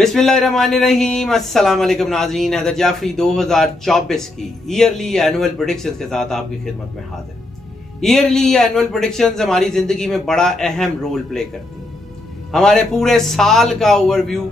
बिस्मिल्लाहिर्रहमानिर्रहीम। अस्सलाम वालेकुम हैदर जाफरी 2024 की ईयरली एनुअल प्रोडिक्शंस के साथ आपकी खिदमत में हाजिर। ईयरली एनुअल प्रोडिक्शंस हमारी ज़िंदगी में बड़ा अहम रोल प्ले करती है। हमारे पूरे साल का ओवरव्यू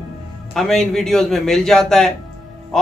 हमें इन वीडियोस में मिल जाता है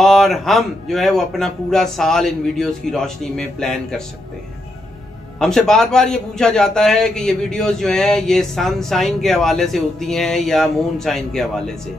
और हम जो है वो अपना पूरा साल इन वीडियोस की रोशनी में प्लान कर सकते हैं। हमसे बार बार ये पूछा जाता है कि ये वीडियोस जो हैं, ये सन साइन के हवाले से होती हैं या मून साइन के हवाले से?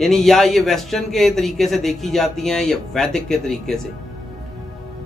यानी या ये वेस्टर्न के तरीके से देखी जाती हैं या वैदिक के तरीके से।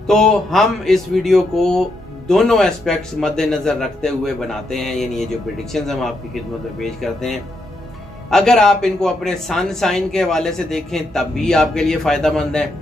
तो हम इस वीडियो को दोनों एस्पेक्ट्स मद्देनजर रखते हुए बनाते हैं, यानी ये जो प्रिडिक्शन हम आपकी खिदमत में पेश करते हैं। अगर आप इनको अपने सन साइन के हवाले से देखें, तब भी आपके लिए फ़ायदा मंद है।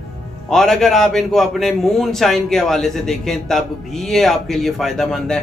और अगर आप इनको अपने मून साइन के हवाले से देखें, तब भी ये आपके लिए फ़ायदा मंद है,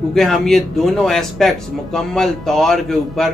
क्योंकि हम ये दोनों एस्पेक्ट्स मुकम्मल तौर के ऊपर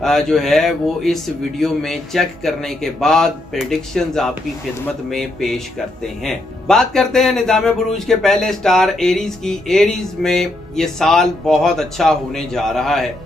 जो है, वो इस वीडियो में चेक करने के बाद प्रेडिक्शंस आपकी खिदमत में पेश करते हैं। बात करते हैं निज़ाम बुरूज के पहले स्टार एरीज की। एरीज में ये साल बहुत अच्छा होने जा रहा है।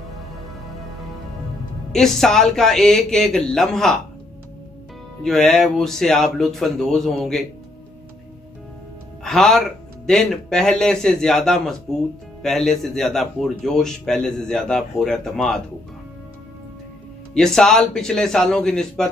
इस साल का एक एक लम्हा जो है, वो उससे आप लुत्फानंदोज होंगे। हर दिन पहले से ज़्यादा मज़बूत, पहले से ज़्यादा पुरजोश, पहले से ज़्यादा पुरमाद होगा। ये साल पिछले सालों की नस्बत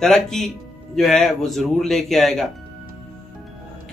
तरक्की जो है वो ज़रूर लेके आएगा।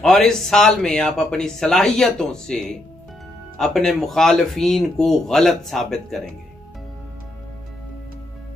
और इस साल में आप अपनी सलाहियतों से अपने मुखालफीन को गलत साबित करेंगे।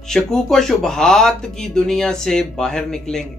शकूक शुबहात की दुनिया से बाहर निकलेंगे।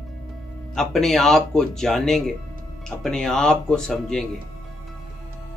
अपने आप को जानेंगे, अपने आप को समझेंगे।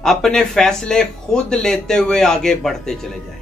अपने फैसले खुद लेते हुए आगे बढ़ते चले जाएँगे।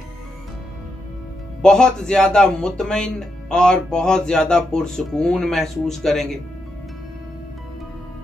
बहुत ज़्यादा मुतमिन और बहुत ज़्यादा पुरसकून महसूस करेंगे।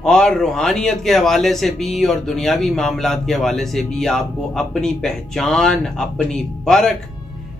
और रूहानियत के हवाले से भी और दुनियावी मामला के हवाले से भी आपको अपनी पहचान, अपनी परख,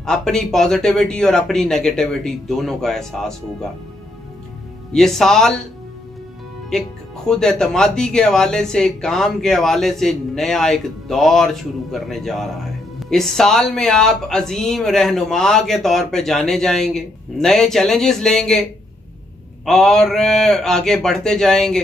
अपनी पॉजिटिविटी और अपनी नेगेटिविटी दोनों का एहसास होगा। ये साल एक खुद एतमादी के हवाले से, काम के हवाले से नया एक दौर शुरू करने जा रहा है। इस साल में आप अजीम रहनुमा के तौर पे जाने जाएँगे, नए चैलेंजेस लेंगे और आगे बढ़ते जाएँगे।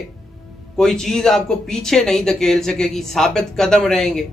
कोई चीज़ आपको पीछे नहीं धकेल सकेगी, साबित कदम रहेंगे।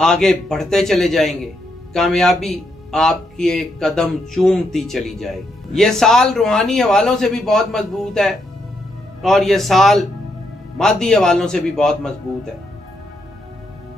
आगे बढ़ते चले जाएँगे। कामयाबी आपकी एक कदम चूमती चली जाएगी। ये साल रूहानी हवालों से भी बहुत मज़बूत है और ये साल मादी हवालों से भी बहुत मज़बूत है।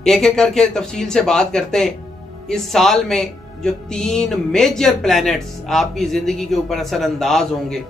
एक एक करके तफसील से बात करते हैं। इस साल में जो तीन मेजर प्लैनेट्स आपकी ज़िंदगी के ऊपर असरअंदाज होंगे,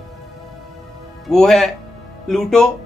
वो है प्लूटो,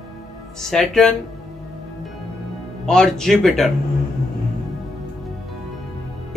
सैटर्न और जुपिटर।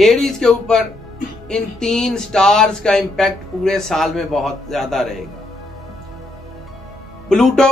एरीज के ऊपर इन तीन स्टार्स का इंपैक्ट पूरे साल में बहुत ज़्यादा रहेगा। प्लूटो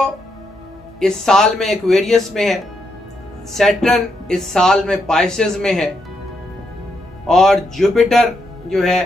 इस साल में एक्वेरियस में है। सैटर्न इस साल में पाइसेस में है। और जुपिटर जो है,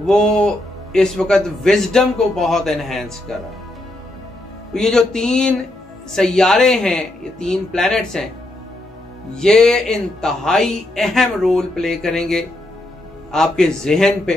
वो इस वक्त विजडम को बहुत एनहेंस कर रहा है। तो ये जो तीन सैारे हैं, ये तीन प्लैनेट्स हैं, ये इंतहाई अहम रोल प्ले करेंगे आपके जहन पे,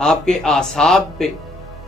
आपके आसाब पे,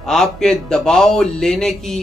आपके दबाव लेने की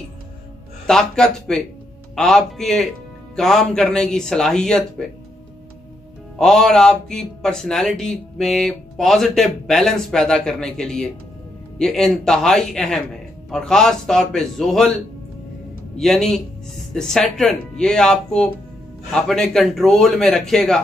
ताकत पे, आपके काम करने की सलाहियत पे और आपकी पर्सनालिटी में पॉजिटिव बैलेंस पैदा करने के लिए ये इंतहाई अहम है। और ख़ास तौर पे जोहल, यानी सैटर्न, ये आपको अपने कंट्रोल में रखेगा।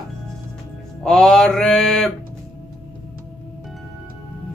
और,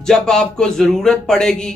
जब आपको ज़रूरत पड़ेगी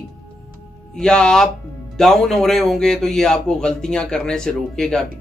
या आप डाउन हो रहे होंगे तो ये आपको गलतियाँ करने से रोकेगा भी।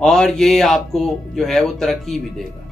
और ये आपको जो है वो तरक्की भी देगा।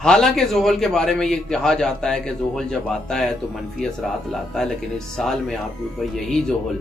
हालाँकि जोहल के बारे में ये कहा जाता है कि जोहल जब आता है तो मनफी असरात लाता है, लेकिन इस साल में आपके ऊपर यही जोहल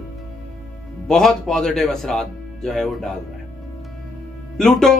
बहुत पॉजिटिव असरात जो है वो डाल रहा है। प्लूटो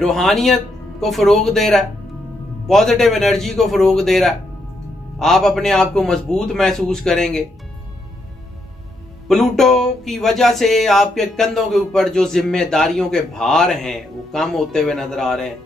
रूहानियत को फरोग दे रहा है पॉजिटिव एनर्जी को फरोग दे रहा है। आप अपने आप को मज़बूत महसूस करेंगे। प्लूटो की वजह से आपके कंधों के ऊपर जो जिम्मेदारियों के भार हैं, वो कम होते हुए नज़र आ रहे हैं।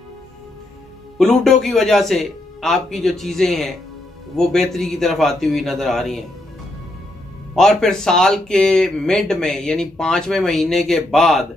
प्लूटो की वजह से आपकी जो चीज़ें हैं, वो बेहतरी की तरफ़ आती हुई नज़र आ रही हैं। और फिर साल के मिड में, यानी पाँचवें महीने के बाद,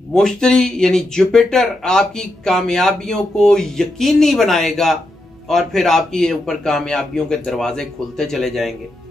मुश्तरी, यानी जुपिटर आपकी कामयाबियों को यकीनी बनाएगा और फिर आपकी ऊपर कामयाबियों के दरवाजे खुलते चले जाएँगे।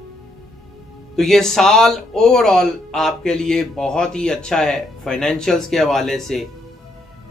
तो ये साल ओवरऑल आपके लिए बहुत ही अच्छा है फाइनेंशियल्स के हवाले से,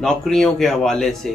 नौकरियों के हवाले से,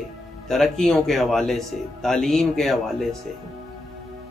तरक्कियों के हवाले से, तालीम के हवाले से,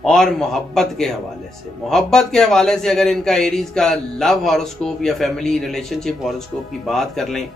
और मोहब्बत के हवाले से। मोहब्बत के हवाले से अगर इनका एरीज का लव हॉरोस्कोप या फैमिली रिलेशनशिप हॉरोस्कोप की बात कर लें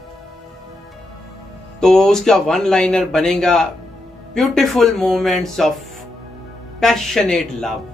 तो उसका वन लाइनर बनेगा beautiful moments of passionate love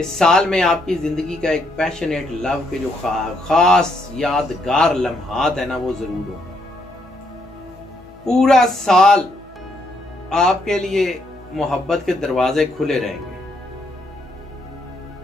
इस साल में आपकी ज़िंदगी का एक पैशनेट लव के जो खा, खास यादगार लम्हात है ना वो ज़रूर हो पूरा साल आपके लिए मोहब्बत के दरवाजे खुले रहेंगे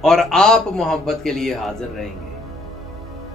और आप मोहब्बत के लिए हाजिर रहेंगे।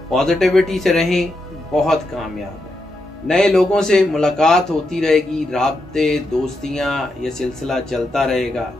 पॉजिटिविटी से रहें बहुत कामयाब है। नए लोगों से मुलाकात होती रहेगी रबते दोस्तियाँ ये सिलसिला चलता रहेगा।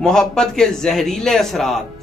मोहब्बत के जहरीले असरात,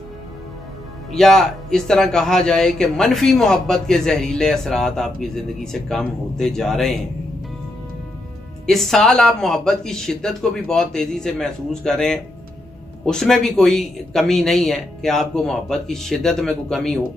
या इस तरह कहा जाए कि मनफी मोहब्बत के जहरीले असरात आपकी ज़िंदगी से कम होते जा रहे हैं। इस साल आप मोहब्बत की शिद्दत को भी बहुत तेज़ी से महसूस कर रहे हैं। उसमें भी कोई कमी नहीं है कि आपको मोहब्बत की शिद्दत में कोई कमी हो।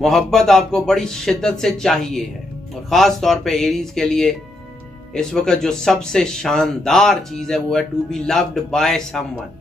मोहब्बत आपको बड़ी शिद्दत से चाहिए है। और ख़ास तौर पे एरीज के लिए इस वक्त जो सबसे शानदार चीज़ है, वो है to be loved by someone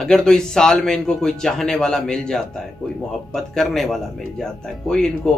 अगर तो इस साल में इनको कोई चाहने वाला मिल जाता है, कोई मोहब्बत करने वाला मिल जाता है, कोई इनको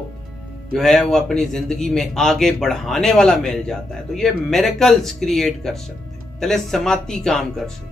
जो है वो अपनी ज़िंदगी में आगे बढ़ाने वाला मिल जाता है तो ये मेरेकल्स क्रिएट कर सकते हैं, तले समाती काम कर सकते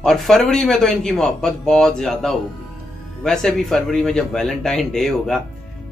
और फरवरी में तो इनकी मोहब्बत बहुत ज़्यादा होगी। वैसे भी फरवरी में जब वैलेंटाइन डे होगा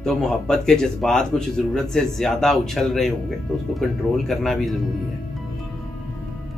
तो मोहब्बत के जज्बात कुछ ज़रूरत से ज़्यादा उछल रहे होंगे तो उसको कंट्रोल करना भी ज़रूरी है।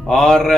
और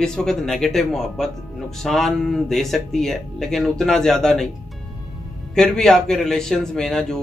इस वक्त नेगेटिव मोहब्बत नुकसान दे सकती है, लेकिन उतना ज़्यादा नहीं। फिर भी आपके रिलेशन में ना जो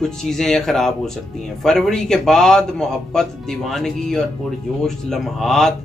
कुछ चीज़ें खराब हो सकती हैं। फरवरी के बाद मोहब्बत, दीवानगी और पुरजोश लम्हात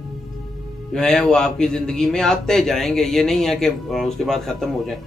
जो है, वो आपकी ज़िंदगी में आते जाएँगे। ये नहीं है कि उसके बाद खत्म हो जाए।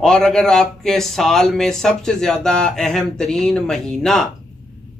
और अगर आपके साल में सबसे ज़्यादा अहम तरीन महीना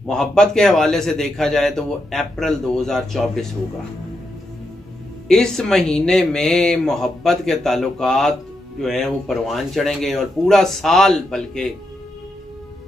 मोहब्बत के हवाले से देखा जाए तो वो अप्रैल 2024 होगा। इस महीने में मोहब्बत के ताल्लुकात जो है वो परवान चढ़ेंगे और पूरा साल बल्कि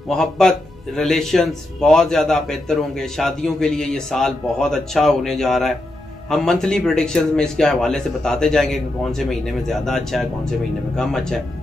मोहब्बत रिलेशंस बहुत ज़्यादा बेहतर होंगे। शादियों के लिए ये साल बहुत अच्छा होने जा रहा है। हम मंथली प्रोडिक्शन में इसके हवाले से बताते जाएँगे कि कौन से महीने में ज़्यादा अच्छा है, कौन से महीने में कम अच्छा है।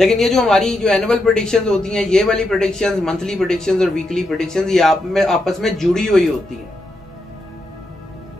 लेकिन ये जो हमारी जो एनुअल प्रोडिक्शन होती हैं, ये वाली प्रोडिक्शन मंथली प्रोडिक्शन और वीकली प्रोडिक्शन ये आप में, आपस में जुड़ी हुई होती हैं।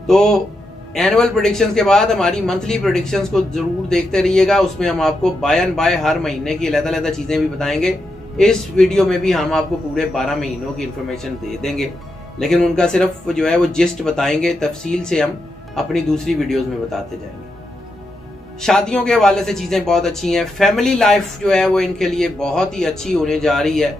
तो एनुअल प्रोडिक्शन के बाद हमारी मंथली प्रोडिक्शन को ज़रूर देखते रहिएगा। उसमें हम आपको बाय एंड बाय हर महीने की अलग अलग चीज़ें भी बताएँगे। इस वीडियो में भी हम आपको पूरे 12 महीनों की इन्फॉर्मेशन दे देंगे। लेकिन उनका सिर्फ़ जो है वो जिस्ट बताएँगे। तफसील से हम अपनी दूसरी वीडियोस में बताते जाएँगे। शादियों के हवाले से चीज़ें बहुत अच्छी हैं। फैमिली लाइफ जो है वो इनके लिए बहुत ही अच्छी होने जा रही है।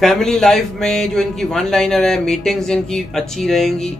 फैमिली लाइफ में जो इनकी वन लाइनर है मीटिंग्स इनकी अच्छी रहेंगी।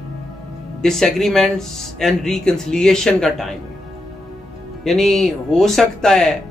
डिसएग्रीमेंट्स एंड रिकन्सिलियेशन का टाइम है। यानी हो सकता है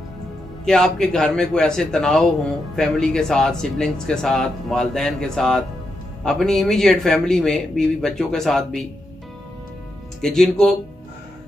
कि आपके घर में कोई ऐसे तनाव हो फैमिली के साथ सिबलिंग्स के साथ, वालदेन के साथ, अपनी इमीडिएट फैमिली में बीवी बच्चों के साथ भी, कि जिनको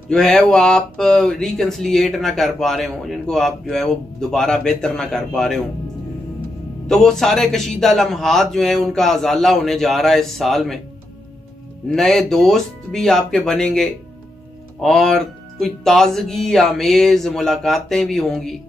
जो है वो आप रिकन्सिलिएट ना कर पा रहे हो, जिनको आप जो है वो दोबारा बेहतर ना कर पा रहे हो। तो वो सारे कशीदा लम्हात जो है, उनका अजाला होने जा रहा है इस साल में। नए दोस्त भी आपके बनेंगे और कुछ ताजगी आमेज मुलाकातें भी होंगी।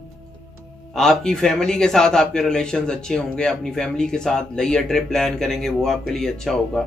आपकी फैमिली के साथ आपके रिलेशन अच्छे होंगे, अपनी फैमिली के साथ लई ट्रिप प्लान करेंगे, वो आपके लिए अच्छा होगा।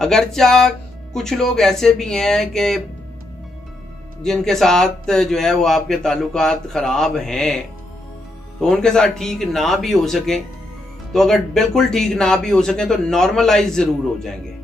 अगरचा कुछ लोग ऐसे भी हैं कि जिनके साथ जो है वो आपके ताल्लुकात खराब हैं तो उनके साथ ठीक ना भी हो सके। तो अगर बिल्कुल ठीक ना भी हो सके तो नॉर्मलाइज ज़रूर हो जाएँगे।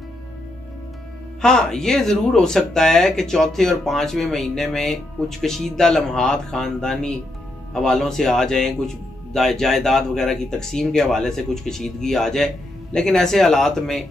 हाँ ये ज़रूर हो सकता है कि चौथे और पाँचवें महीने में कुछ कशीदा लम्हात खानदानी हवालों से आ जाएँ, कुछ जायदाद वगैरह की तकसीम के हवाले से कुछ कशीदगी आ जाए, लेकिन ऐसे हालात में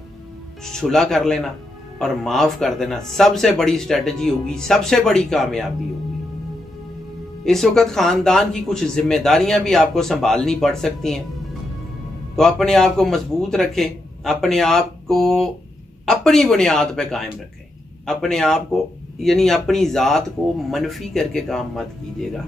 सुलह कर लेना और माफ़ कर देना सबसे बड़ी स्ट्रेटजी होगी, सबसे बड़ी कामयाबी होगी। इस वक्त खानदान की कुछ जिम्मेदारियाँ भी आपको संभालनी पड़ सकती हैं। तो अपने आप को मज़बूत रखें, अपने आप को अपनी बुनियाद पे कायम रखें। अपने आप को, यानी अपनी जात को मनफी करके काम मत कीजिएगा।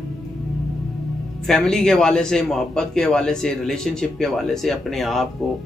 फैमिली के हवाले से, मोहब्बत के हवाले से, रिलेशनशिप के हवाले से अपने आप को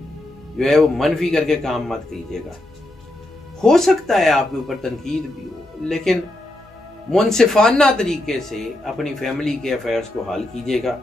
जो है वो मनफी करके काम मत कीजिएगा। हो सकता है आपके ऊपर तनकीद भी हो, लेकिन मुनसिफाना तरीके से अपनी फैमिली के अफेयर्स को हल कीजिएगा।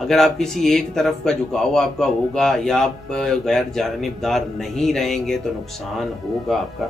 अगर आप किसी एक तरफ़ का झुकाव आपका होगा या आप गैर जानबदार नहीं रहेंगे तो नुकसान होगा आपका।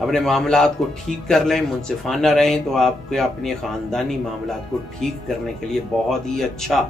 अपने मामला को ठीक कर लें, मुनसिफाना रहें तो आपके अपने ख़ानदानी मामला को ठीक करने के लिए बहुत ही अच्छा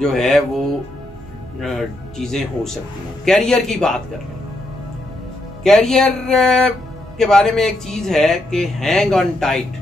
जो है वो चीज़ें हो सकती हैं। कैरियर की बात कर लें। कैरियर के बारे में एक चीज़ है कि हैंग ऑन टाइट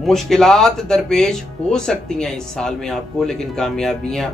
मुश्किलात दरपेश हो सकती हैं इस साल में आपको, लेकिन कामयाबियाँ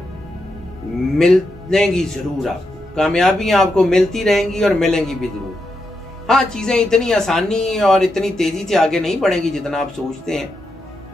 मिलेंगी ज़रूर आपको कामयाबियाँ आपको मिलती रहेंगी और मिलेंगी भी ज़रूर। हाँ चीज़ें इतनी आसानी और इतनी तेज़ी से आगे नहीं बढ़ेंगी जितना आप सोचते हैं,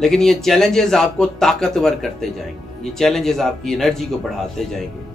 लेकिन ये चैलेंजेस आपको ताकतवर करते जाएँगे। ये चैलेंजेस आपकी एनर्जी को बढ़ाते जाएँगे।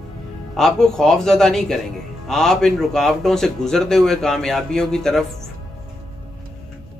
आपको खौफ ज़्यादा नहीं करेंगे। आप इन रुकावटों से गुजरते हुए कामयाबियों की तरफ़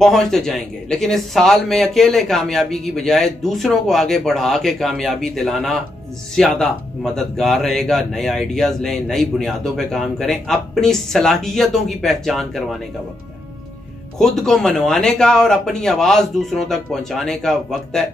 पहुँचते जाएँगे। लेकिन इस साल में अकेले कामयाबी की बजाय दूसरों को आगे बढ़ा के कामयाबी दिलाना ज़्यादा मददगार रहेगा। नए आइडियाज़ लें, नई बुनियादों पे काम करें। अपनी सलाहियतों की पहचान करवाने का वक्त है। खुद को मनवाने का और अपनी आवाज़ दूसरों तक पहुँचाने का वक्त है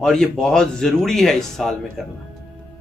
और ये बहुत ज़रूरी है इस साल में करना।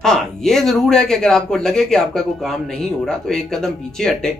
हाँ ये ज़रूर है कि अगर आपको लगे कि आपका कोई काम नहीं हो रहा तो एक कदम पीछे हटे,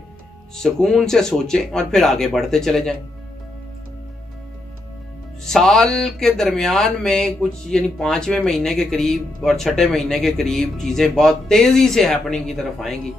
सुकून से सोचें और फिर आगे बढ़ते चले जाएँ। साल के दरमियान में कुछ, यानी पाँचवें महीने के करीब और छठे महीने के करीब चीज़ें बहुत तेज़ी से हैपनिंग की तरफ़ आएँगी।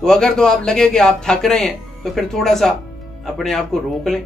तो अगर तो आप लगे कि आप थक रहे हैं तो फिर थोड़ा सा अपने आप को रोक लें,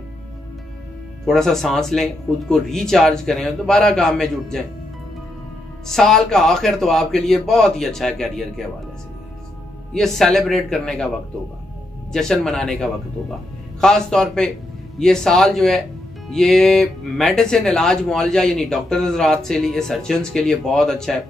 थोड़ा सा सांस लें, खुद को रिचार्ज करें दोबारा काम में जुट जाएँ। साल का आखिर तो आपके लिए बहुत ही अच्छा है कैरियर के हवाले से ये सेलिब्रेट करने का वक्त होगा, जश्न मनाने का वक्त होगा। खास तौर पे ये साल जो है ये मेडिसिन इलाज मुआवजा, यानी डॉक्टर हजरात से लिए सर्जन के लिए बहुत अच्छा है।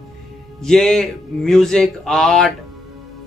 ये म्यूज़िक, आर्ट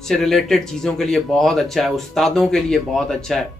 से रिलेटेड चीज़ों के लिए बहुत अच्छा है। उस्तादों के लिए बहुत अच्छा है।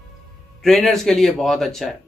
ट्रेनर्स के लिए बहुत अच्छा है।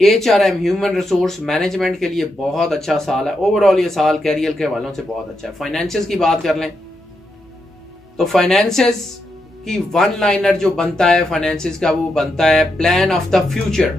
H R M human resource management के लिए बहुत अच्छा साल है। ओवरऑल ये साल कैरियर के वालों से बहुत अच्छा है। फाइनेंशियस की बात कर लें तो फाइनेंसिस की वन लाइनर जो बनता है फाइनेंसिस का वो बनता है, प्लान ऑफ़ द फ्यूचर।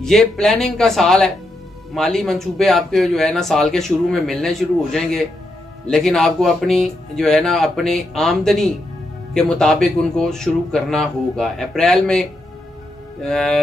ये प्लानिंग का साल है। माली मंसूबे आपके जो है ना, साल के शुरू में मिलने शुरू हो जाएँगे। लेकिन आपको अपनी जो है ना, अपनी आमदनी के मुताबिक उनको शुरू करना होगा। अप्रैल में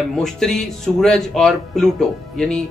मुश्तरी, सूरज और प्लूटो, यानी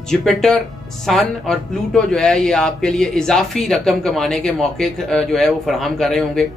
जुपिटर, सन और प्लूटो जो है, ये आपके लिए इजाफी रकम कमाने के मौके जो है वो फराहम कर रहे होंगे।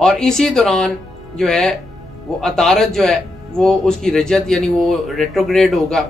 और इसी दौरान जो है, वो अतारत जो है वो उसकी रजत, यानी वो रेट्रोग्रेड होगा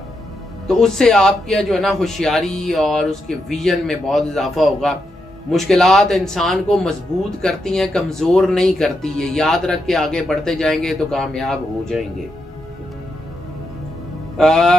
तो उससे आपके जो है ना होशियारी और उसके विजन में बहुत इजाफा होगा। मुश्किलात इंसान को मज़बूत करती हैं, कमज़ोर नहीं करती है याद रख के आगे बढ़ते जाएँगे तो कामयाब हो जाएँगे।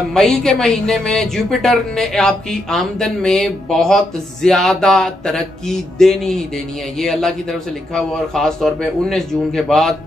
मई के महीने में जुपिटर ने आपकी आमदन में बहुत ज़्यादा तरक्की देनी ही देनी है। ये अल्लाह की तरफ़ से लिखा हुआ और खास तौर पे 19 जून के बाद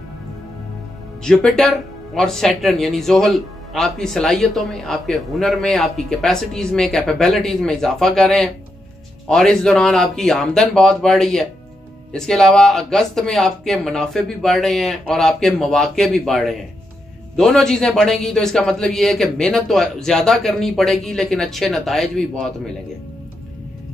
जुपिटर और सैटर्न यानी जोहल आपकी सलाहियतों में, आपके हुनर में, आपकी कैपेसिटीज में कैपेबिलिटीज में इजाफा कर रहे हैं। और इस दौरान आपकी आमदन बहुत बढ़ रही है। इसके अलावा अगस्त में आपके मुनाफे भी बढ़ रहे हैं और आपके मौाक़े भी बढ़ रहे हैं। दोनों चीज़ें बढ़ेंगी तो इसका मतलब ये है कि मेहनत तो ज़्यादा करनी पड़ेगी, लेकिन अच्छे नतज भी बहुत मिलेंगे।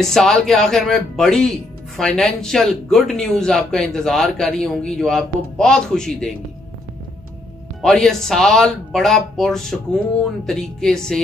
इस साल के आखिर में बड़ी फाइनेंशियल गुड न्यूज़ आपका इंतज़ार कर रही होंगी, जो आपको बहुत खुशी देंगी। और ये साल बड़ा पुरसकून तरीके से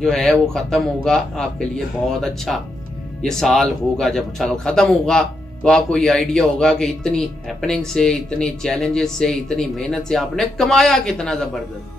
जो है वो खत्म होगा आपके लिए बहुत अच्छा। ये साल होगा, जब साल खत्म होगा तो आपको ये आइडिया होगा कि इतनी हैपनिंग से, इतनी चैलेंजेस से, इतनी मेहनत से आपने कमाया कितना ज़बरदस्त।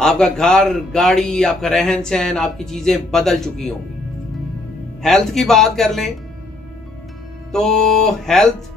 आपका घर, गाड़ी, आपका रहन सहन, आपकी चीज़ें बदल चुकी होंगी। हेल्थ की बात कर लें तो हेल्थ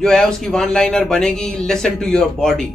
जो है उसकी वन लाइनर बनेगी लिसन टू योर बॉडी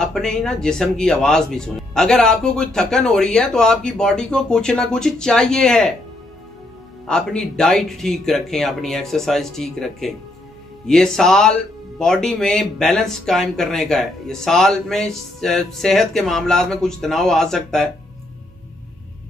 अपने ही ना जिसम की आवाज़ भी सुने। अगर आपको कोई थकन हो रही है तो आपकी बॉडी को कुछ ना कुछ चाहिए है। अपनी डाइट ठीक रखें, अपनी एक्सरसाइज ठीक रखें। ये साल बॉडी में बैलेंस कायम करने का है। ये साल में सेहत के मामला में कुछ तनाव आ सकता है।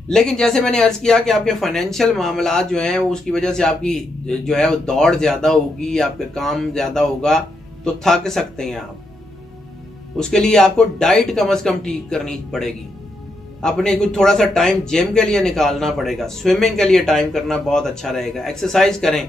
लेकिन जैसे मैंने अर्ज़ किया कि आपके फाइनेंशियल मामला जो हैं उसकी वजह से आपकी जो है, वो दौड़ ज़्यादा होगी, आपके काम ज़्यादा होगा तो थक सकते हैं आप। उसके लिए आपको डाइट कम अज कम ठीक करनी पड़ेगी। अपने कुछ थोड़ा सा टाइम जिम के लिए निकालना पड़ेगा स्विमिंग के लिए टाइम करना बहुत अच्छा रहेगा एक्सरसाइज करें।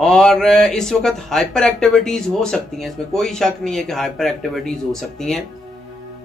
और इस वक्त हाइपर एक्टिविटीज़ हो सकती हैं, इसमें कोई शक नहीं है कि हाइपर एक्टिविटीज़ हो सकती हैं,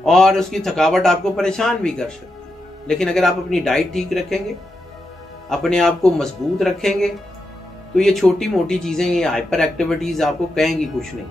और उसकी थकावट आपको परेशान भी कर सकती है लेकिन अगर आप अपनी डाइट ठीक रखेंगे, अपने आप को मज़बूत रखेंगे तो ये छोटी मोटी चीज़ें, ये हाइपर एक्टिविटीज़ आपको कहेंगी कुछ नहीं।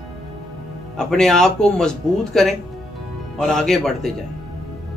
अपने आप को मज़बूत करें और आगे बढ़ते जाएँ।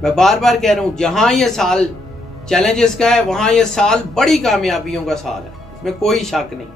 मैं बार बार कह रहा हूँ, जहाँ ये साल चैलेंजेस का है, वहाँ ये साल बड़ी कामयाबियों का साल है। इसमें कोई शक नहीं।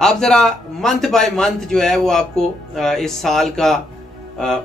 आप जरा मंथ बाय मंथ जो है, वो आपको इस साल का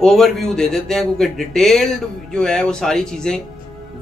ओवरव्यू दे देते हैं, क्योंकि डिटेल्ड जो है, वो सारी चीज़ें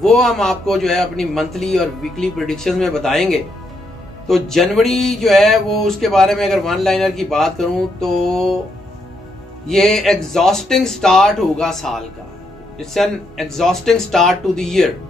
वो हम आपको जो है अपनी मंथली और वीकली प्रोडिक्शन में बताएँगे। तो जनवरी जो है वो उसके बारे में अगर वन लाइनर की बात करूँ तो ये एग्जॉस्टिंग स्टार्ट होगा साल का। It's an exhausting start to year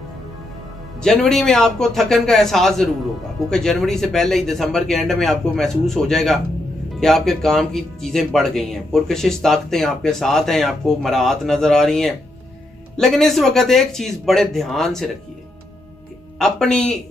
जनवरी में आपको थकन का एहसास ज़रूर होगा, क्योंकि जनवरी से पहले ही दिसंबर के एंड में आपको महसूस हो जाएगा कि आपके काम की चीज़ें बढ़ गई हैं। पुरकशिश ताकतें आपके साथ हैं, आपको मराहत नज़र आ रही हैं। लेकिन इस वक्त एक चीज़ बड़े ध्यान से रखिए अपनी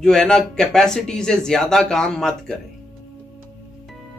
जो है ना कैपेसिटी से ज़्यादा काम मत करें।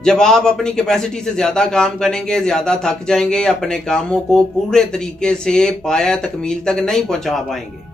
जब आप अपनी कैपेसिटी से ज़्यादा काम करेंगे, ज़्यादा थक जाएँगे, अपने कामों को पूरे तरीके से पाया तकमील तक नहीं पहुँचा पाएँगे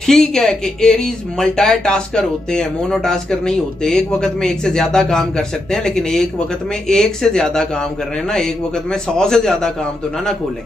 ठीक है कि एरीज मल्टाई टास्कर होते हैं मोनो टास्कर नहीं होते, एक वक्त में एक से ज़्यादा काम कर सकते हैं, लेकिन एक वक्त में एक से ज़्यादा काम कर रहे हैं ना, एक वक्त में सौ से ज़्यादा काम तो ना ना खोलें।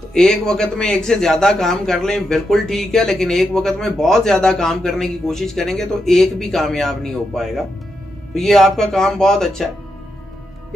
तो एक वक्त में एक से ज़्यादा काम कर लें, बिल्कुल ठीक है, लेकिन एक वक्त में बहुत ज़्यादा काम करने की कोशिश करेंगे तो एक भी कामयाब नहीं हो पाएगा। तो ये आपका काम बहुत अच्छा है।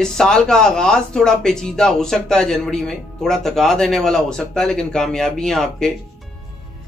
इस साल का आगाज़ थोड़ा पेचीदा हो सकता है जनवरी में, थोड़ा थका देने वाला हो सकता है, लेकिन कामयाबियाँ आपके।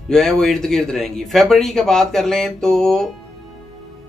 जो है वो इर्द गिर्द रहेंगी। फेबररी की बात कर लें तो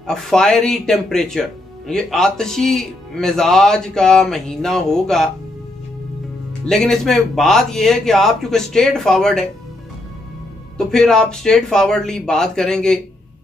फायरी टेम्परेचर ये आतशी मिजाज का महीना होगा। लेकिन इसमें बात यह है कि आप चूँकि स्ट्रेट फॉरवर्ड है तो फिर आप स्ट्रेट फॉरवर्डली बात करेंगे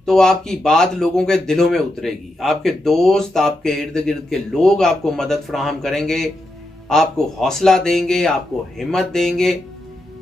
तो आपकी बात लोगों के दिलों में उतरेगी। आपके दोस्त, आपके इर्द गिर्द के लोग आपको मदद फ्राहम करेंगे, आपको हौसला देंगे, आपको हिम्मत देंगे।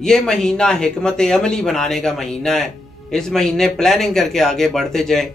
ये महीना हिकमत अमली बनाने का महीना है। इस महीने प्लानिंग करके आगे बढ़ते जाए।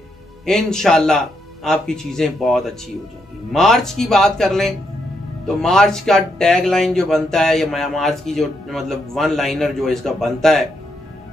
इनशाला आपकी चीज़ें बहुत अच्छी हो जाएँगी। मार्च की बात कर लें तो मार्च का टैग लाइन जो बनता है, या मार्च की जो मतलब वन लाइनर जो इसका बनता है,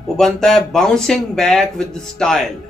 वो बनता है बाउंसिंग बैक विद स्टाइल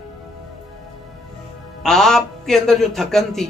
आपके अंदर जो थकन थी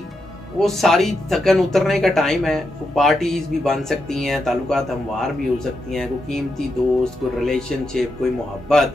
वो सारी थकन उतरने का टाइम है। वो पार्टीज़ भी बन सकती हैं ताल्लुकात हमवार भी हो सकती हैं, कोई कीमती दोस्त, कोई रिलेशनशिप कोई मोहब्बत,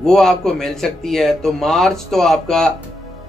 वो आपको मिल सकती है। तो मार्च तो आपका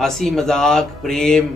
हँसी मज़ाक, प्रेम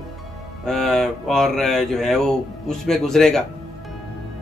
और जो है वो उसमें गुजरेगा।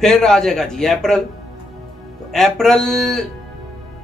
फिर आ जाएगा जी अप्रैल। तो अप्रैल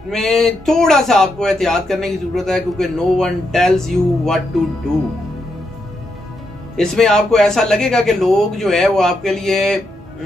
में थोड़ा सा आपको एहतियात करने की ज़रूरत है, क्योंकि no one tells you what to do इसमें आपको ऐसा लगेगा कि लोग जो है वो आपके लिए,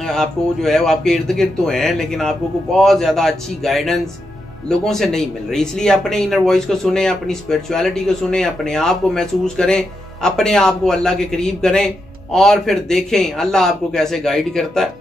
आपको जो है वो आपके इर्द गिर्द तो हैं, लेकिन आपको को बहुत ज़्यादा अच्छी गाइडेंस लोगों से नहीं मिल रही। इसलिए अपने इनर वॉइस को सुने, अपनी स्पिरिचुअलिटी को सुने, अपने आप को महसूस करें, अपने आप को अल्लाह के करीब करें और फिर देखें अल्लाह आपको कैसे गाइड करता है।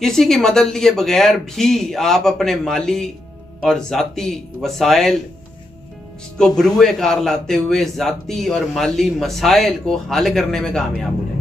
किसी की मदद लिए बगैर भी आप अपने माली और जाती वसाइल को बरूए कार लाते हुए जाती और माली मसाइल को हल करने में कामयाब हो जाएँगे।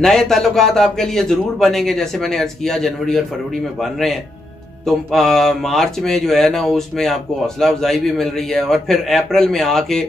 नए ताल्लुकात आपके लिए ज़रूर बनेंगे जैसे मैंने अर्ज़ किया जनवरी और फरवरी में बन रहे हैं। तो आ, मार्च में जो है ना उसमें आपको हौसला अफजाई भी मिल रही है और फिर अप्रैल में आके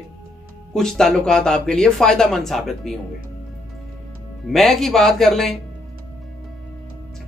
कुछ ताल्लुकात आपके लिए फ़ायदा मंद साबित भी होंगे। मैं की बात कर लें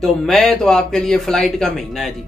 तो मैं तो आपके लिए फ़्लाइट का महीना है जी।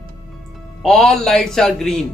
ऑल लाइट्स आर ग्रीन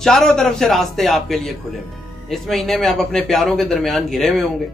चारों तरफ़ से रास्ते आपके लिए खुले हुए इस महीने में आप अपने प्यारों के दरमियान घिरे हुए होंगे।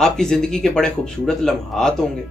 आपकी ज़िंदगी के बड़े खूबसूरत लम्हात होंगे।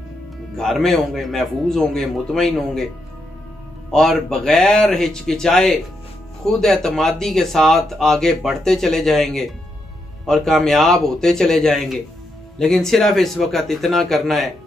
घर में होंगे, महफूज होंगे मुतमिन होंगे। और बगैर हिचकिचाए, खुद एतमादी के साथ आगे बढ़ते चले जाएँगे और कामयाब होते चले जाएँगे। लेकिन सिर्फ़ इस वक्त इतना करना है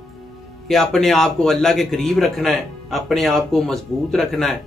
कि अपने आप को अल्लाह के करीब रखना है, अपने आप को मज़बूत रखना है।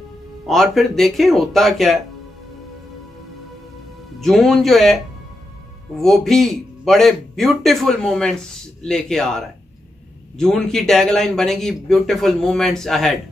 और फिर देखें होता क्या है। जून जो है, वो भी बड़े ब्यूटीफुल मोमेंट्स लेके आ रहा है। जून की टैगलाइन बनेगी ब्यूटीफुल मोमेंट्स अहेड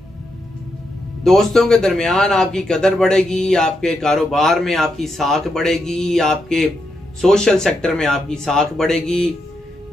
दोस्तों के दरमियान आपकी कदर बढ़ेगी, आपके कारोबार में आपकी साख बढ़ेगी, आपके सोशल सेक्टर में आपकी साख बढ़ेगी।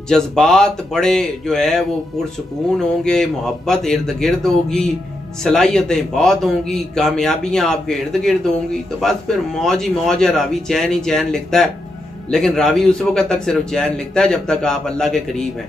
जज्बात बड़े जो है, वो पुरसकून होंगे, मोहब्बत इर्द गिर्द होगी। सलाहियतें बहुत होंगी, कामयाबियाँ आपके इर्द गिर्द होंगी तो बस फिर मौज ही मौज है, रावी चैन ही चैन लिखता है। लेकिन रावी उस वक्त तक सिर्फ़ चैन लिखता है जब तक आप अल्लाह के करीब हैं।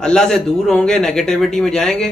अल्लाह से दूर होंगे नेगेटिविटी में जाएँगे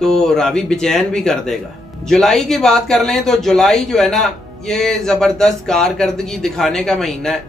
तो रावी बेचैन भी कर देगा। जुलाई की बात कर लें तो जुलाई जो है ना, ये ज़बरदस्त कारकर्दगी दिखाने का महीना है।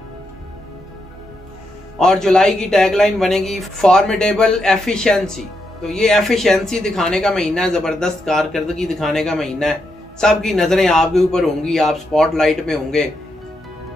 और जुलाई की टैगलाइन बनेगी फॉर्मेडेबल एफिशिएंसी तो ये एफिशिएंसी दिखाने का महीना है, ज़बरदस्त कारकर्दगी दिखाने का महीना है। सबकी नज़रें आपके ऊपर होंगी, आप स्पॉटलाइट में होंगे।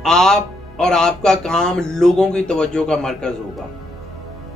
आप और आपका काम लोगों की तवज्जो का मरकज होगा।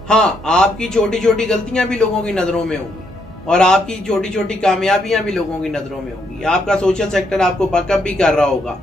हाँ आपकी छोटी छोटी गलतियाँ भी लोगों की नज़रों में होंगी और आपकी छोटी छोटी कामयाबियाँ भी लोगों की नज़रों में होंगी। आपका सोशल सेक्टर आपको बकअप भी कर रहा होगा।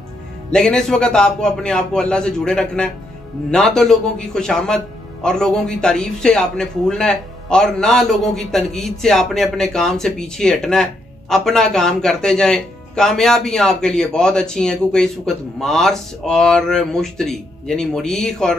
लेकिन इस वक्त आपको अपने आप को अल्लाह से जुड़े रखना है। ना तो लोगों की खुशामद और लोगों की तारीफ़ से आपने फूलना है और ना लोगों की तनकीद से आपने अपने काम से पीछे हटना है। अपना काम करते जाए। कामयाबियाँ आपके लिए बहुत अच्छी हैं, क्योंकि इस वक्त मार्स और मुश्तरी, यानी मुरीख और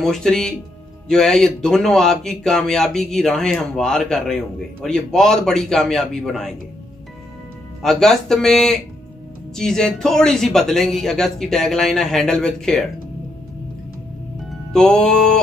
मुश्तरी जो है, ये दोनों आपकी कामयाबी की राहें हमवार कर रहे होंगे और ये बहुत बड़ी कामयाबी बनाएँगे। अगस्त में चीज़ें थोड़ी सी बदलेंगी। अगस्त की टैगलाइन है हैंडल विद केयर तो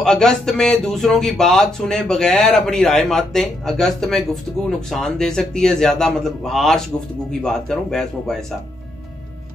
अगस्त में दूसरों की बात सुने बगैर अपनी राय मत दें अगस्त में गुफ्तगु नुकसान दे सकती है, ज़्यादा मतलब हार्श गुफ्तगु की बात करूँ बहस मुबासा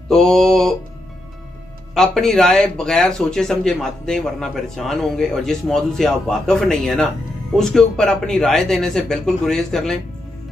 तो अपनी राय बगैर सोचे समझे मत दें वरना परेशान होंगे, और जिस मौजू से आप वाकफ नहीं है ना, उसके ऊपर अपनी राय देने से बिल्कुल गुरेज कर लें,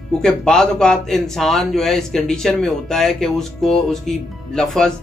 क्योंकि बाद इंसान जो है इस कंडीशन में होता है कि उसको, उसकी लफज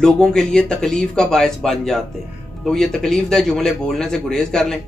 लोगों के लिए तकलीफ़ का बायस बन जाते हैं। तो ये तकलीफ़ दह जुमले बोलने से गुरेज कर लें।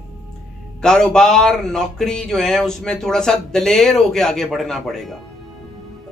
कारोबार, नौकरी जो है, उसमें थोड़ा सा दलेर होके आगे बढ़ना पड़ेगा।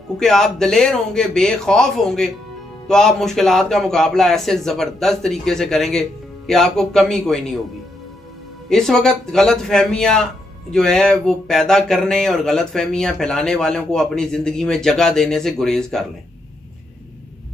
क्योंकि आप दलेर होंगे, बेखौफ होंगे तो आप मुश्किल का मुकाबला ऐसे ज़बरदस्त तरीके से करेंगे कि आपको कमी कोई नहीं होगी। इस वक्त गलत फहमियाँ जो है, वो पैदा करने और गलत फहमियाँ फैलाने वालों को अपनी ज़िंदगी में जगह देने से गुरेज कर लें।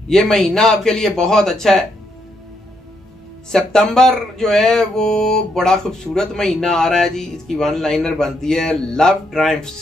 ये महीना आपके लिए बहुत अच्छा है। सितंबर जो है वो बड़ा खूबसूरत महीना आ रहा है जी। इसकी वन लाइनर बनती है लव ट्राइम्स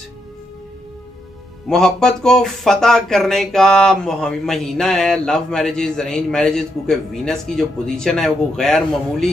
मोहब्बत को फतह करने का महीना है। लव मैरिजेज अरेंज मैरिजेस क्योंकि वीनस की जो पोजीशन है वो गैर मामूली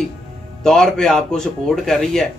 तौर पे आपको सपोर्ट कर रही है।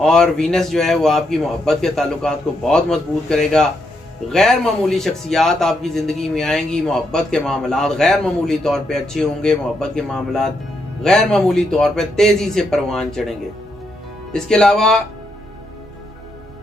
और वीनस जो है वो आपकी मोहब्बत के ताल्लुक को बहुत मज़बूत करेगा। गैर मामूली शख्सियात आपकी ज़िंदगी में आएँगी। मोहब्बत के मामला गैर मामूली तौर पर अच्छे होंगे। मोहब्बत के मामला गैर मामूली तौर पर तेज़ी से परवान चढ़ेंगे। इसके अलावा,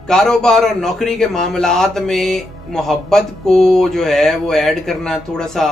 कारोबार और नौकरी के मामलात में मोहब्बत को जो है, वो ऐड करना थोड़ा सा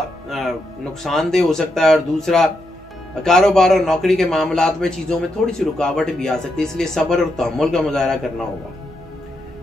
नुकसानदेह हो सकता है। और दूसरा, कारोबार और नौकरी के मामलात में चीज़ों में थोड़ी सी रुकावट भी आ सकती है, इसलिए सबर और तहमुल का मुजाहरा करना होगा।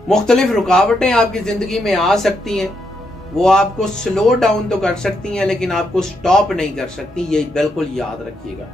मुख्तलिफ़ रुकावटें आपकी ज़िंदगी में आ सकती हैं। वो आपको स्लो डाउन तो कर सकती हैं, लेकिन आपको स्टॉप नहीं कर सकती, ये बिल्कुल याद रखिएगा।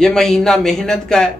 ये महीना मेहनत का है,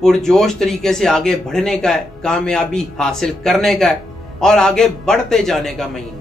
पुरजोश तरीके से आगे बढ़ने का है, कामयाबी हासिल करने का है और आगे बढ़ते जाने का महीना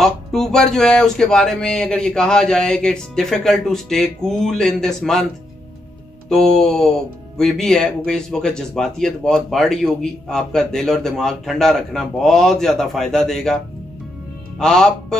अक्टूबर जो है, उसके बारे में अगर ये कहा जाए कि it's difficult to stay cool in this month तो वे भी है क्योंकि इस वक्त जज्बातियत बहुत बढ़ रही होगी, आपका दिल और दिमाग ठंडा रखना बहुत ज़्यादा फ़ायदा देगा। आप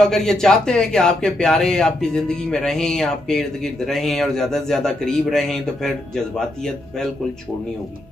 अगर ये चाहते हैं कि आपके प्यारे आपकी ज़िंदगी में रहें आपके इर्द गिर्द रहें और ज़्यादा से ज़्यादा करीब रहें तो फिर जज्बातियत बिल्कुल छोड़नी होगी।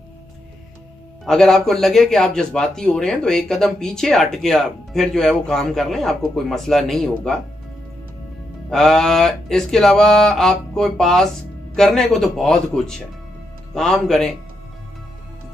अगर आपको लगे कि आप जज्बाती हो रहे हैं तो एक कदम पीछे हट के फिर जो है वो काम कर लें आपको कोई मसला नहीं होगा। आ, इसके अलावा आपको पास करने को तो बहुत कुछ है। काम करें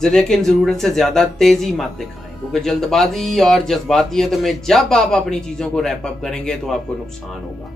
लेकिन ज़रूरत से ज़्यादा तेज़ी मत दिखाएँ। क्योंकि जल्दबाजी और जज्बातियत में जब आप अपनी चीज़ों को रैप अप करेंगे तो आपको नुकसान होगा।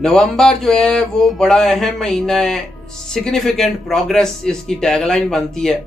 नवंबर जो है, वो बड़ा अहम महीना है। सिग्निफिकेंट प्रोग्रेस इसकी टैगलाइन बनती है।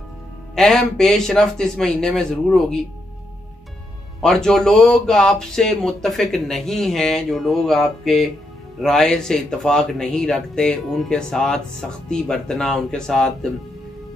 अहम पेश रफ्त इस महीने में ज़रूर होगी। और जो लोग आपसे मुतफिक नहीं हैं, जो लोग आपके राय से इतफाक नहीं रखते, उनके साथ सख्ती बरतना, उनके साथ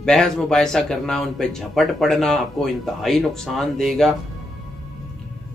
बहस मुबासा करना, उन पर झपट पड़ना आपको इंतहाई नुकसान देगा।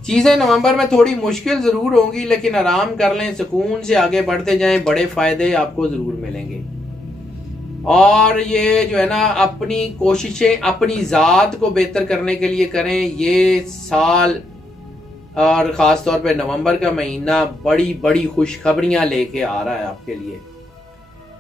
चीज़ें नवंबर में थोड़ी मुश्किल ज़रूर होंगी, लेकिन आराम कर लें, सुकून से आगे बढ़ते जाएँ, बड़े फ़ायदे आपको ज़रूर मिलेंगे। और ये जो है ना, अपनी कोशिशें अपनी ज़ात को बेहतर करने के लिए करें। ये साल, और ख़ास तौर पे नवंबर का महीना बड़ी बड़ी खुशखबरियाँ लेके आ रहा है आपके लिए।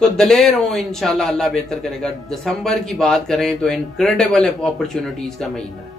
तो दलेर हो इनशाला अल्लाह बेहतर करेगा। दिसंबर की बात करें तो इनक्रेडिबल अपॉर्चुनिटीज़ का महीना है।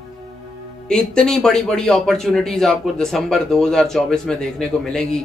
इतनी बड़ी बड़ी अपॉर्चुनिटीज़ आपको दिसंबर 2024 में देखने को मिलेंगी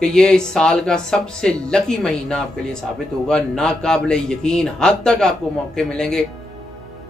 कि ये इस साल का सबसे लकी महीना आपके लिए साबित होगा। नाकाबले यकीन हद तक आपको मौके मिलेंगे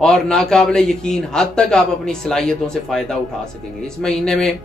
और नाकाबले यकीन हद तक आप अपनी सलाहियतों से फ़ायदा उठा सकेंगे। इस महीने में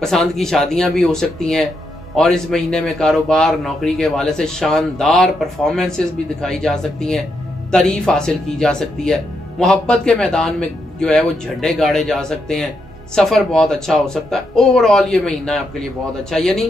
पसंद की शादियाँ भी हो सकती हैं। और इस महीने में कारोबार, नौकरी के हवाले से शानदार परफॉर्मेंसेस भी दिखाई जा सकती हैं, तारीफ़ हासिल की जा सकती है। मोहब्बत के मैदान में जो है वो झंडे गाड़े जा सकते हैं। सफ़र बहुत अच्छा हो सकता है। ओवरऑल ये महीना आपके लिए बहुत अच्छा यानी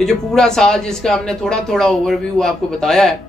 ये जो पूरा साल जिसका हमने थोड़ा थोड़ा ओवरव्यू आपको बताया है,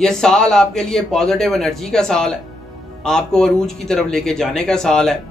ये साल आपके लिए पॉजिटिव एनर्जी का साल है। आपको अरूज की तरफ़ लेके जाने का साल है।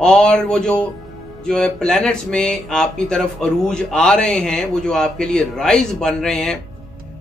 और वो जो जो है प्लैनेट्स में आपकी तरफ़ अरूज आ रहे हैं, वो जो आपके लिए राइज बन रहे हैं,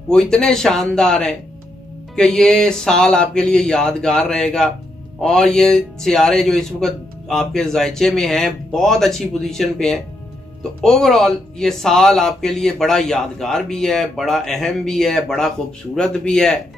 वो इतने शानदार हैं कि ये साल आपके लिए यादगार रहेगा। और ये सियारे जो इस वक्त आपके जायचे में हैं, बहुत अच्छी पोजीशन पे हैं। तो ओवरऑल ये साल आपके लिए बड़ा यादगार भी है, बड़ा अहम भी है, बड़ा खूबसूरत भी है।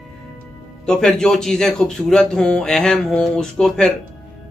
तो फिर जो चीज़ें खूबसूरत हों, अहम हों, उसको फिर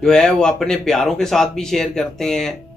जो है वो अपने प्यारों के साथ भी शेयर करते हैं।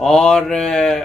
और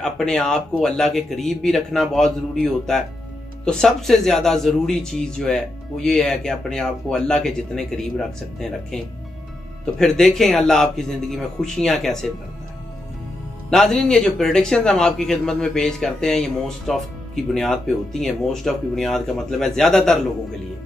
अपने आप को अल्लाह के करीब भी रखना बहुत ज़रूरी होता है। तो सबसे ज़्यादा ज़रूरी चीज़ जो है, वो ये है कि अपने आप को अल्लाह के जितने करीब रख सकते हैं, रखें। तो फिर देखें अल्लाह आपकी ज़िंदगी में खुशियाँ कैसे भरता है। नाजरीन, ये जो प्रोडिक्शन हम आपकी खिदमत में पेश करते हैं, ये मोस्ट ऑफ़ की बुनियाद पे होती हैं। मोस्ट ऑफ़ की बुनियाद का मतलब है ज़्यादातर लोगों के लिए।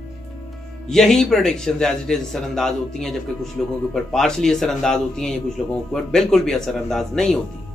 यही प्रोडिक्शन एज इट इज़ असरअंदाज होती हैं, जबकि कुछ लोगों के ऊपर पार्शली असरअंदाज होती हैं, या कुछ लोगों के ऊपर बिल्कुल भी असरअंदाज नहीं होती।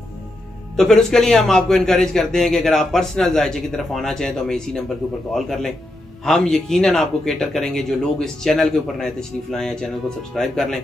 तो फिर उसके लिए हम आपको इनकरेज करते हैं कि अगर आप पर्सनल जायचे की तरफ़ आना चाहें तो हमें इसी नंबर के ऊपर कॉल कर लें। हम यकीनन आपको केटर करेंगे जो लोग इस चैनल के ऊपर नए तशरीफ़ लाए चैनल को सब्सक्राइब कर लें।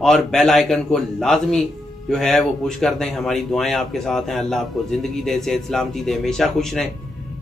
और बेल आइकन को लाजमी जो है वो पुश कर दें। हमारी दुआएँ आपके साथ हैं। अल्लाह आपको ज़िंदगी दे, सेहत, सलामती दे। हमेशा खुश रहें,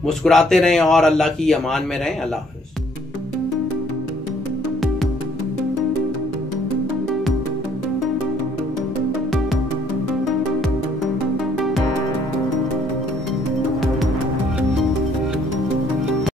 मुस्कुराते रहें और अल्लाह की अमान में रहें। अल्लाह